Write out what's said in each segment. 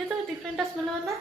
ஏதோ டிஃப்ரெண்ட்டாக ஸ்மெல் வரல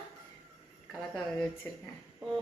கலக்காக வச்சுருக்கேன். ஓ.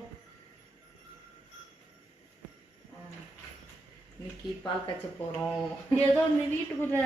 இன்னைக்கு பால் காய்ச்ச போகிறோம் ஏதோ இந்த வீட்டுக்குள்ள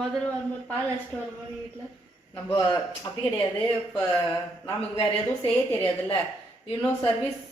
முதல்ல வரும்போது பால் அடிச்சிட்டு வரும்போது வீட்டில். நம்ம அப்படி கிடையாது. இப்போ நமக்கு வேற எதுவும் செய்ய தெரியாதுல்ல. இன்னும் சர்வீஸ்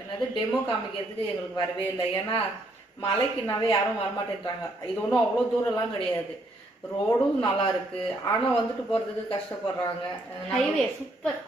என்னது டெமோ காமிக்கிறதுக்கு எங்களுக்கு வரவே இல்லை. ஏன்னா மலைக்குனாவே யாரும் வரமாட்டேன்றாங்க. இது ஒன்றும் அவ்வளோ தூரம்லாம் கிடையாது. ரோடும் நல்லா இருக்கு ஆனால் வந்துட்டு போகிறதுக்கு கஷ்டப்படுறாங்க. Highway super.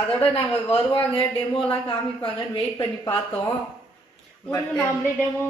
அதோட நாங்கள் வருவாங்க டெமோலாம் காமிப்பாங்கன்னு வெயிட் பண்ணி பார்த்தோம். நாமளே டெமோ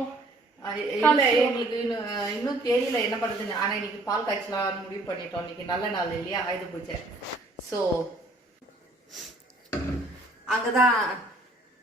அஹ் இல்ல எங்களுக்கு இன்னும் தெரியல என்ன பண்றதுன்னு. ஆனா இன்னைக்கு பால் காய்ச்சலாம்னு முடிவு பண்ணிட்டோம். இன்னைக்கு நல்ல நாள் இல்லையா? ஆயுத பூஜை. ஸோ அங்கதான்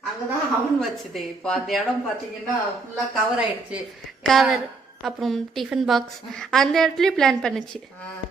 அங்கதான் அவன் வச்சுது. இப்போ அந்த இடம் பாத்தீங்கன்னா ஃபுல்லா கவர் ஆயிடுச்சு. கவர் அப்புறம் டிஃபன் பாக்ஸ் அந்த இடத்துலயும் பிளான் பண்ணுச்சு. அஹ்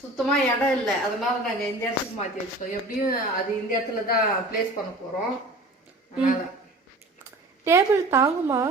சுத்தமா இடம் இல்லை. அதனால நாங்க இந்த இடத்துக்கு மாத்தி வச்சிட்டோம். எப்படியும் அது இந்த இடத்துல தான் பிளேஸ் பண்ண அதனால. டேபிள் தாங்குமா?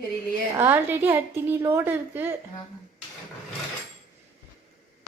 தெரியலையே. ஆல்ரெடி அத்தினி லோடு இருக்கு.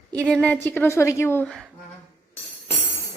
இது என்ன சீக்கிரம் அஹ்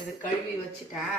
இது கழுவி வச்சுட்டேன்.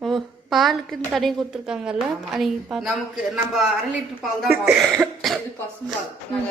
ஓ பாலுக்குன்னு தனியாக கொடுத்துருக்காங்கல்ல? அன்னைக்கு பா நமக்கு நம்ம அரை லிட்டர் பால் தான் இது பசும்பால். நாங்க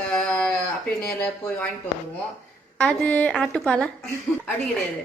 அப்படியே நேர போய் வாங்கிட்டு வருவோம் அது ஆட்டுப்பாலா? அப்படி கிடையாது.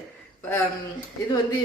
இது வந்து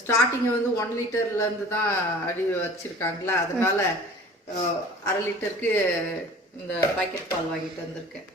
ஸ்டார்டிங் வந்து ஒன் லிட்டர்ல இருந்து தான் அடி வச்சிருக்காங்களா? அதனால அரை லிட்டருக்கு இந்த பாக்கெட் பால் வாங்கிட்டு வந்திருக்கேன்.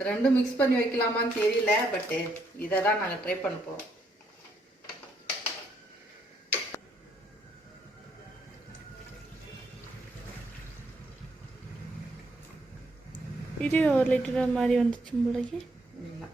ரெண்டும் மிக்ஸ் பண்ணி வைக்கலாமான்னு தெரியல பட் இதை தான் நாங்கள் ட்ரை பண்ண போகிறோம் இது ஒரு லிட்டர் மாதிரி வந்துச்சு இல்லை.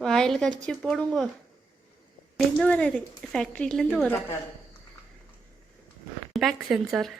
வாயில் கடிச்சு போடுங்க. எங்கே வராது ஃபேக்ட்ரியிலேருந்து வரும். பேக் சென்சார்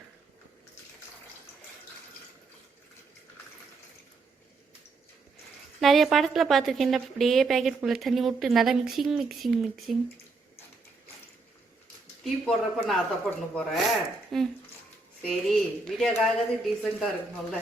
நிறைய படத்தில் பார்த்துருக்கேன் அப்படியே பேக்கெட்டுக்குள்ளே தண்ணி விட்டு நல்லா மிக்சிங் மிக்சிங் மிக்சிங் டீ போடுறப்ப நான் அதை பண்ண போகிறேன் சரி வீடியோக்காக டீசெண்டாக இருக்கணும்ல.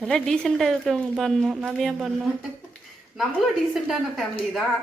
நல்லா டீசெண்டாக இருக்கிறவங்க பண்ணணும். நம்ம ஏன் பண்ணணும்? நம்மளும் டீசெண்டான ஃபேமிலி தான்.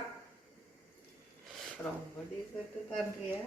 ரொம்ப டீசென்ட் தான்றியா.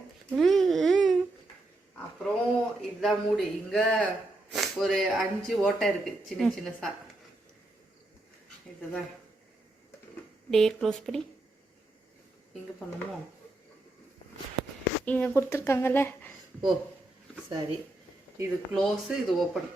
அப்புறம் இதுதான் மூடு இங்க ஒரு அஞ்சு ஓட்டை இருக்கு சின்ன சின்னசா. இதுதான். டே க்ளோஸ் பண்ணி. இங்க பண்ணணும்? இங்கே கொடுத்துருக்காங்கல்ல. ஓ சரி. இது க்ளோஸ் இது open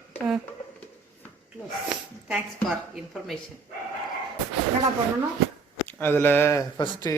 close thanks for information என்னடா பண்ணணும் அதில் ஃபஸ்ட்டு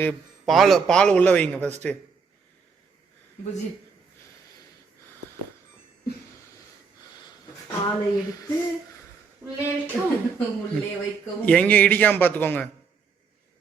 பால் பால் உள்ள வைங்க ஃபஸ்ட்டு புஜி. பாலை எடுத்து உள்ளே உள்ளே வைக்கவும். எங்கேயும் இடிக்காமல் பார்த்துக்கோங்க.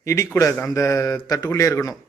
இடிக்கக்கூடாது அந்த தட்டுக்குள்ளேயே இருக்கணும்.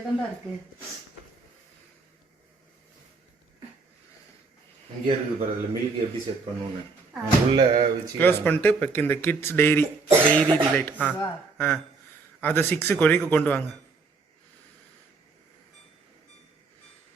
தான்டா இருக்கு. இங்கே இருக்குது பாரு அதில் மில்க் எப்படி செட் பண்ணணும்னு உள்ள வச்சு க்ளோஸ் பண்ணிட்டு இப்போ இந்த கிட்ஸ் டைரி டைரி டிலைட் ஆ ஆ. அதை சிக்ஸுக்கு வரைக்கும் கொண்டு வாங்க.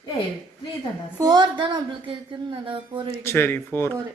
ஏய் த்ரீ தான்டா ஃபோர் தான் நம்மளுக்கு இருக்குன்னு நல்லா ஃபோர் சரி ஃபோர் ஃபோர்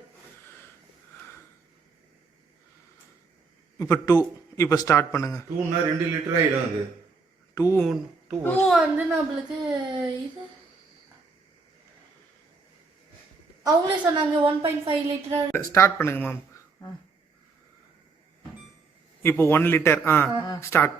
இப்போ டூ இப்போ ஸ்டார்ட் பண்ணுங்க. டூன்னா ரெண்டு லிட்டர் ஆகிடும் அது. டூ டூ டூ வந்து நம்மளுக்கு இது. அவங்களே சொன்னாங்க one point five litre start பண்ணுங்க மேம் இப்போ ஒன் லிட்டர் ஆ ஸ்டார்ட்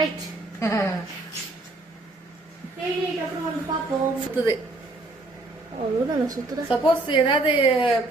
ரைட் அப்புறம் வந்து பார்ப்போம். சுத்துது. அவ்வளோ நல்லா சப்போஸ் ஏதாவது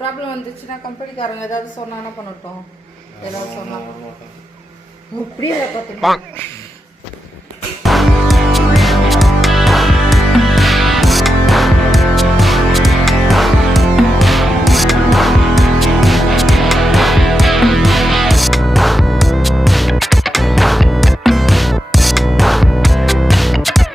ப்ராப்ளம் வந்துச்சுன்னா கம்பெனிக்காரங்க ஏதாவது சொன்னாங்கன்னா பண்ணட்டும்? ஏதாவது சொன்னா. அப்படியே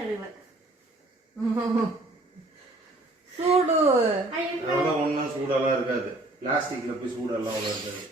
சூடு. அதெல்லாம் ஒன்றும் சூடெல்லாம் இருக்காது. பிளாஸ்டிக்கில் போய் சூடெல்லாம் அவ்வளோ இருக்காது.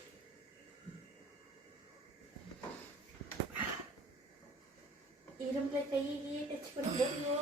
இரும்புல கையே டச் பண்ணுங்க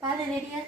பால் ரெடியா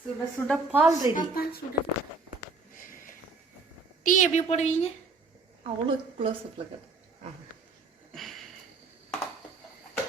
சுட சுட பால் ரெடி சுடுது டீ எப்படி போடுவீங்க? அவ்வளோ க்ளோஸ் அப்பில் கட்டு.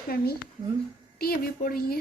மம்மி டீ எப்படி போடுவீங்க?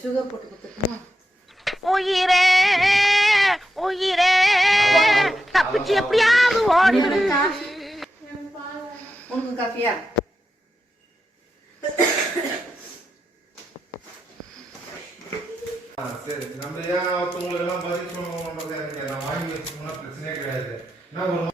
சுகர் போட்டு கொடுத்துருக்குமா உயிரே உயிரே. தப்பிச்சு எப்படியாவது ஓடிடு. உனக்கு காஃபியா? சரி. நம்ம ஏன் ஒருத்தவங்களுக்கெல்லாம் பதில் சொல்லணும்ன்றது எனக்கு நான் வாங்கி வச்சுக்கணும்னா பிரச்சனையே கிடையாது. என்ன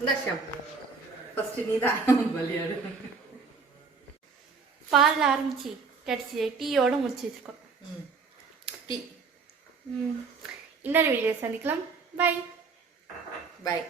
இந்த ஷாம் ஃபர்ஸ்ட் நீ தான் பலியாடு பால் ஆரம்பிச்சு கிடச்சி டீயோட முடிச்சு வச்சிருக்கோம் டீ ம். இன்னொரு வீடியோ சந்திக்கலாம் பை பாய்